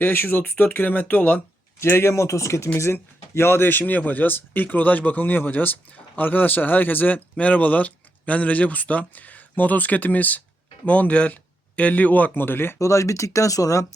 534 kilometre olan CG motosikletimizin yağ değişimini yapacağız. İlk rodaj bakımını yapacağız. Arkadaşlar herkese merhabalar. Ben Recep Usta. Motosikletimiz Mondial 50 UAK modeli. Rodaj bittikten sonra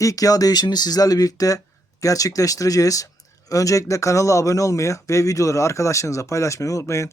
ilk yağ değişimini sizlerle birlikte gerçekleştireceğiz. Öncelikle kanala abone olmayı ve videoları arkadaşlarınıza paylaşmayı unutmayın.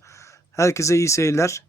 Herkese iyi seyirler.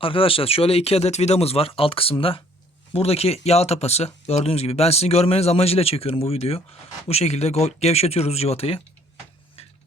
Arkadaşlar şöyle iki adet vidamız var alt kısımda. Buradaki yağ tapası gördüğünüz gibi. Ben sizi görmeniz amacıyla çekiyorum bu videoyu. Bu şekilde gevşetiyoruz civatayı.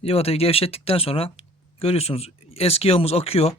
Civatayı gevşettikten sonra görüyorsunuz eski yağımız akıyor.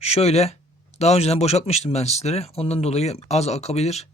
Şöyle daha önceden boşaltmıştım ben sizlere. Ondan dolayı az akabilir.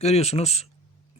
Görüyorsunuz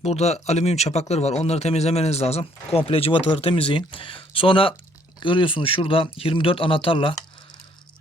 burada alüminyum çapakları var. Onları temizlemeniz lazım. Komple civataları temizleyin. Sonra görüyorsunuz şurada 24 anahtarla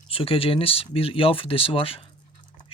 sökeceğiniz bir yağ fidesi var.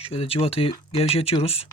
Şöyle civatayı gevşetiyoruz.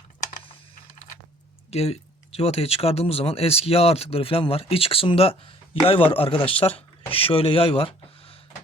Gev civatayı çıkardığımız zaman eski yağ artıkları falan var. İç kısımda yay var arkadaşlar. Şöyle yay var.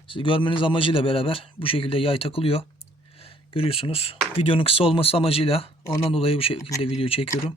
Siz görmeniz amacıyla beraber bu şekilde yay takılıyor. Görüyorsunuz. Videonun kısa olması amacıyla ondan dolayı bu şekilde video çekiyorum.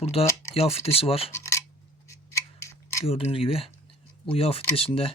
Burada yağ fitesi var. Gördüğünüz gibi bu yağ fitesinde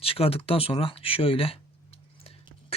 çıkardıktan sonra şöyle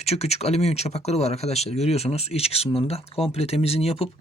küçük küçük alüminyum çapakları var arkadaşlar. Görüyorsunuz iç kısımlarında. Komple temizliğini yapıp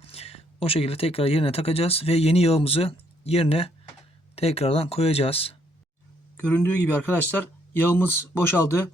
o şekilde tekrar yerine takacağız ve yeni yağımızı yerine tekrardan koyacağız. Göründüğü gibi arkadaşlar yağımız boşaldı.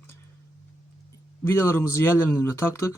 Vidalarımızı yerlerine taktık.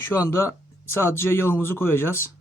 Şu anda sadece yağımızı koyacağız.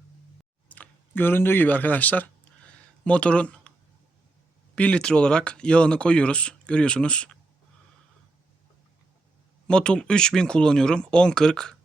Göründüğü gibi arkadaşlar motorun 1 litre olarak yağını koyuyoruz. Görüyorsunuz. Motul 3000 kullanıyorum. 1040.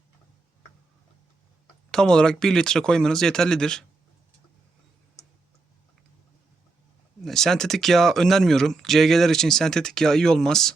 Tam olarak 1 litre koymanız yeterlidir. Sentetik yağ önermiyorum. CG'ler için sentetik yağ iyi olmaz.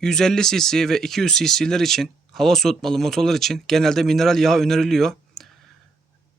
150 cc ve 200 cc'ler için hava soğutmalı motorlar için genelde mineral yağ öneriliyor.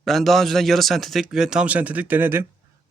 Ben daha önceden yarı sentetik ve tam sentetik denedim.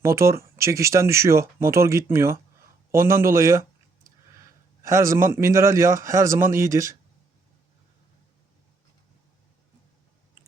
Motor çekişten düşüyor. Motor gitmiyor. Ondan dolayı her zaman mineral yağ her zaman iyidir.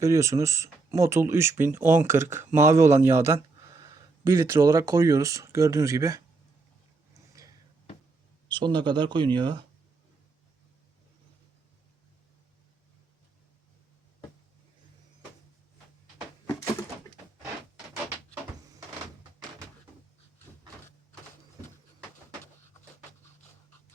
Görüyorsunuz. Motul 3000 1040 mavi olan yağdan 1 litre olarak koyuyoruz. Gördüğünüz gibi. Sonuna kadar koyun yağı.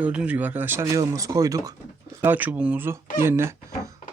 Gördüğünüz gibi arkadaşlar yağımızı koyduk. Yağ çubuğumuzu yerine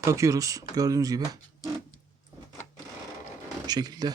takıyoruz. Gördüğünüz gibi. Bu şekilde.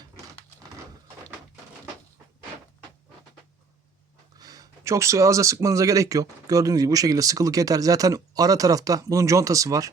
Çok sık ağza sıkmanıza gerek yok. Gördüğünüz gibi bu şekilde sıkılık yeter. Zaten ara tarafta bunun contası var.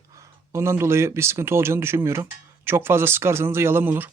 Ondan dolayı bir sıkıntı olacağını düşünmüyorum. Çok fazla sıkarsanız da yalan olur.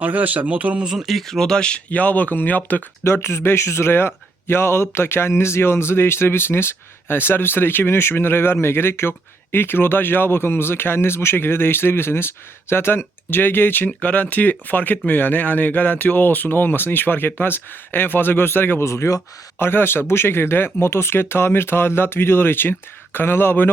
Arkadaşlar motorumuzun ilk rodaj yağ bakımını yaptık. 400-500 liraya yağ alıp da kendiniz yağınızı değiştirebilirsiniz. Yani servislere 2000-3000 lira vermeye gerek yok. İlk rodaj yağ bakımımızı kendiniz bu şekilde değiştirebilirsiniz. Zaten CG için garanti fark etmiyor yani. Hani garanti o olsun olmasın hiç fark etmez. En fazla gösterge bozuluyor. Arkadaşlar bu şekilde motosiklet tamir tadilat videoları için kanala abone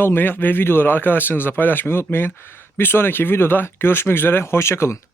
olmayı ve videoları arkadaşlarınızla paylaşmayı unutmayın. Bir sonraki videoda görüşmek üzere. Hoşçakalın.